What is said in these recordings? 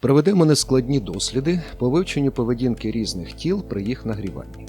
Проведемо нескладні досліди по вивченню поведінки різних тіл при їх нагріванні.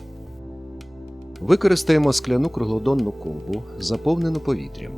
Використаємо скляну круглодонну колбу, заповнену повітрям.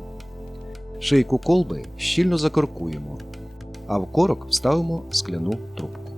Шийку колби щільно закоркуємо, а в корок вставимо скляну трубку.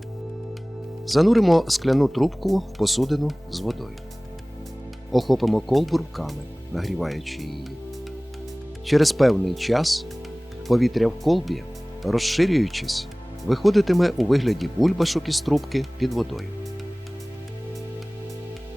Зануримо скляну трубку в посудину з водою. Охопимо колбу руками, нагріваючи її. Через певний час повітря в колбі, розширюючись, виходитиме у вигляді бульбашок із трубки під водою.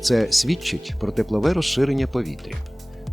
Це свідчить про теплове розширення повітря,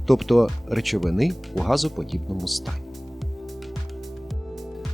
тобто речовини у газоподібному стані.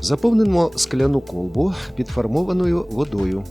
Заповнимо скляну колбу підформованою водою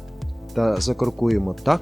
та закоркуємо так,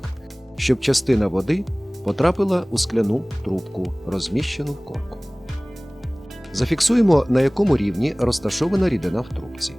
щоб частина води потрапила у скляну трубку, розміщену в корку. Зафіксуємо, на якому рівні розташована рідина в трубці.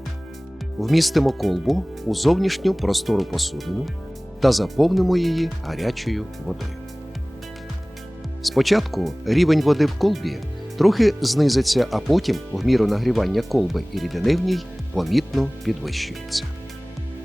Вмістимо колбу у зовнішню простору посудину та заповнимо її гарячою водою. Спочатку рівень води в колбі трохи знизиться, а потім, в міру нагрівання колби і рідини в ній, помітно підвищується.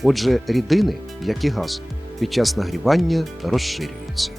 Отже, рідини, як і газ, під час нагрівання розширюються.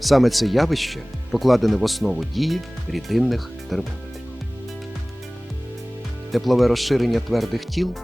Саме це явище покладене в основу дії рідинних термометрів. Теплове розширення твердих тіл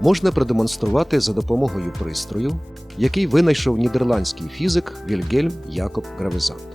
можна продемонструвати за допомогою пристрою, який винайшов нідерландський фізик Вільгельм Якоб Гравезант.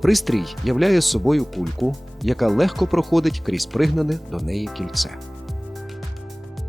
Пристрій являє собою кульку, яка легко проходить крізь пригнане до неї кільце.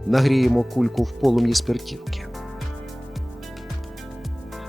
Нагріємо кульку в полум'ї спиртівки.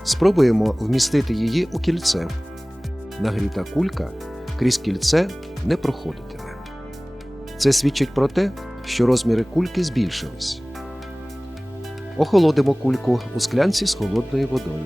Спробуємо вмістити її у кільце. Нагріта кулька крізь кільце не проходитиме. Це свідчить про те, що розміри кульки збільшились. Охолодимо кульку у склянці з холодною водою.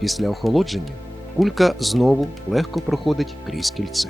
Після охолодження кулька знову легко проходить крізь кільце.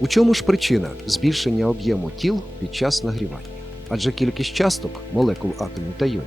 У чому ж причина збільшення об'єму тіл під час нагрівання? Адже кількість часток молекул атомів та йонів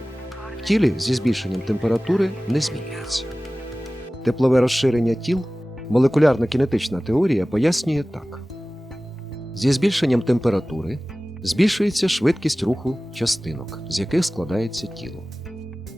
в тілі зі збільшенням температури не змінюється. Теплове розширення тіл молекулярна кінетична теорія пояснює так: зі збільшенням температури збільшується швидкість руху частинок, з яких складається тіло.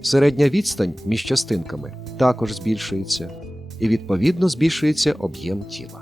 Середня відстань між частинками також збільшується, і відповідно збільшується об'єм тіла.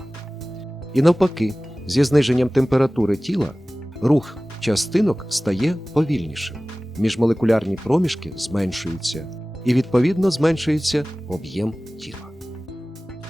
І навпаки, зі зниженням температури тіла рух частинок стає повільнішим, міжмолекулярні проміжки зменшуються, і відповідно зменшується об'єм тіла.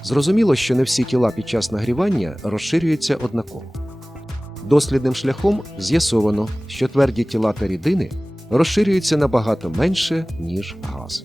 Зрозуміло, що не всі тіла під час нагрівання розширюються однаково. Дослідним шляхом з'ясовано, що тверді тіла та рідини розширюються набагато менше, ніж гази.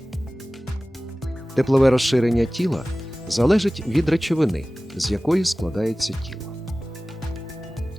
Теплове розширення тіла залежить від речовини, з якої складається тіло.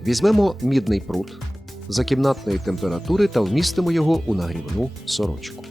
Візьмемо мідний прут за кімнатної температури та вмістимо його у нагрівну сорочку.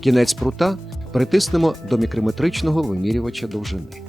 Кінець прута притиснемо до мікрометричного вимірювача довжини.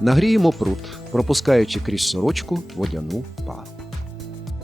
Нагріємо прут, пропускаючи крізь сорочку водяну пару.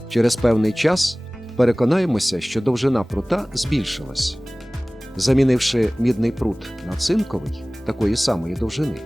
Через певний час переконаємося, що довжина прута збільшилась. Замінивши мідний прут на цинковий такої самої довжини,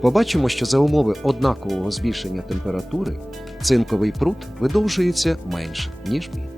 побачимо, що за умови однакового збільшення температури цинковий прут видовжується менше, ніж мідний.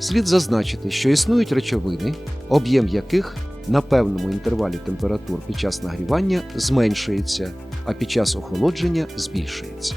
Слід зазначити, що існують речовини, об'єм яких на певному інтервалі температур під час нагрівання зменшується, а під час охолодження збільшується.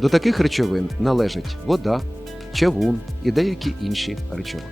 До таких речовин належать вода, чавун і деякі інші речовини.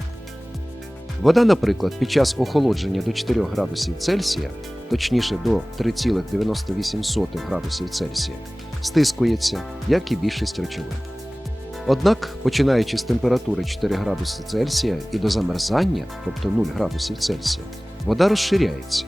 Вода, наприклад, під час охолодження до 4 градусів Цельсія, точніше до 3,98 градусів Цельсія, стискується, як і більшість речовин. Однак, починаючи з температури 4 градуси Цельсія і до замерзання, тобто 0 градусів Цельсія, вода розширяється.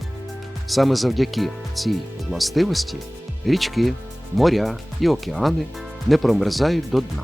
Саме завдяки цій властивості річки, моря і океани не промерзають до дна,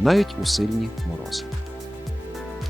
навіть у сильні морози.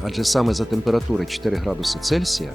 Адже саме за температури 4 градуси Цельсія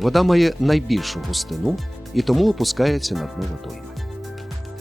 вода має найбільшу густину і тому опускається на дно водойми.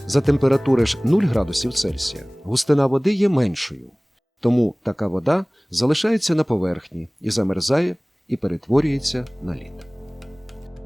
За температури ж 0 градусів Цельсія густина води є меншою, тому така вода залишається на поверхні і замерзає і перетворюється на лід.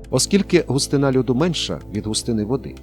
Оскільки густина льоду менша від густини води,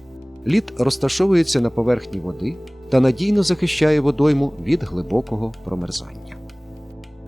лід розташовується на поверхні води та надійно захищає водойму від глибокого промерзання.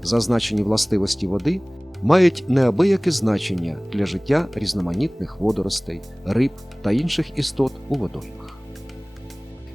Зазначені властивості води мають неабияке значення для життя різноманітних водоростей, риб та інших істот у водоймах.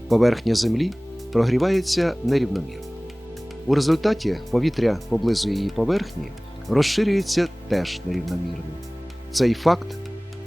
Поверхня Землі прогрівається нерівномірно. У результаті повітря поблизу її поверхні розширюється теж нерівномірно. Цей факт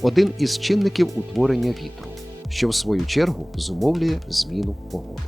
один із чинників утворення вітру, що в свою чергу зумовлює зміну погоди.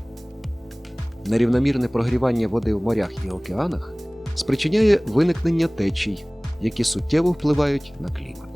Нерівномірне прогрівання води в морях і океанах спричиняє виникнення течій, які суттєво впливають на клімат.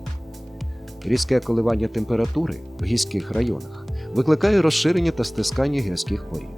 Різке коливання температури в гірських районах викликає розширення та стискання гірських порід.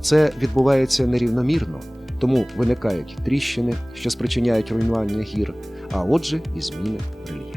Це відбувається нерівномірно, тому виникають тріщини, що спричиняють руйнування гір, а отже, і зміни рельєфу.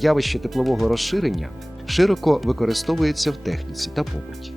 Явище теплового розширення широко використовується в техніці та побуті.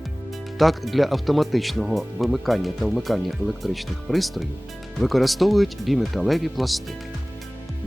Так, для автоматичного вимикання та вмикання електричних пристроїв використовують біметалеві пластини.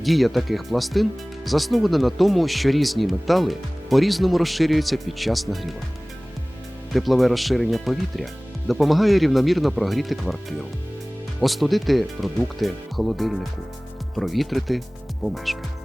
Дія таких пластин заснована на тому, що різні метали по-різному розширюються під час нагрівання. Теплове розширення повітря допомагає рівномірно прогріти квартиру, остудити продукти холодильнику, провітрити помешкання.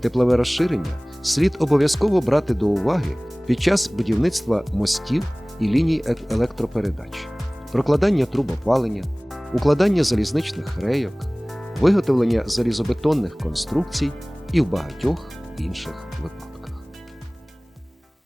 Теплове розширення слід обов'язково брати до уваги під час будівництва мостів і ліній е- електропередач, прокладання трубопалення, укладання залізничних рейок, виготовлення залізобетонних конструкцій і в багатьох інших випадках.